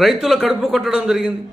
రైతుల కడుపు కొట్టడం జరిగింది.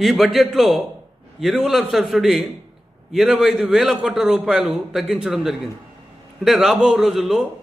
ఈ బడ్జెట్లో ఎరువుల సబ్సిడీ ఇరవై ఐదు వేల కోట్ల రూపాయలు తగ్గించడం జరిగింది. అంటే రాబో రోజుల్లో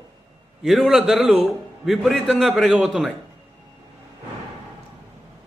ఎరువుల ధరలు విపరీతంగా పెరగబోతున్నాయి.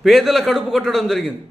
పేదల కడుపు కొట్టడం జరిగింది.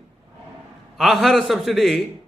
ఆహార సబ్సిడీ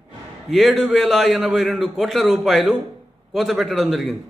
ఏడు వేల ఎనభై రెండు కోట్ల రూపాయలు కోత పెట్టడం జరిగింది.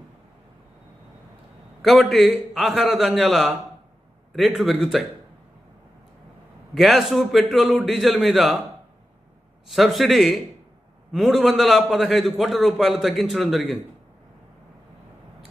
కాబట్టి ఆహార ధాన్యాల రేట్లు పెరుగుతాయి. గ్యాసు పెట్రోలు డీజిల్ మీద సబ్సిడీ మూడు వందల పదహైదు కోట్ల రూపాయలు తగ్గించడం జరిగింది.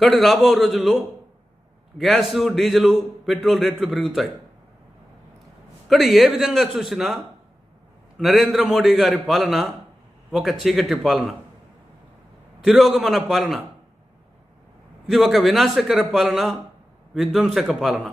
కాబట్టి రాబో రోజుల్లో గ్యాసు డీజిలు పెట్రోల్ రేట్లు పెరుగుతాయి. ఇక్కడ ఏ విధంగా చూసినా నరేంద్ర మోడీ గారి పాలన ఒక చీకటి పాలన తిరోగమన పాలన. ఇది ఒక వినాశకర పాలన విధ్వంసక పాలన.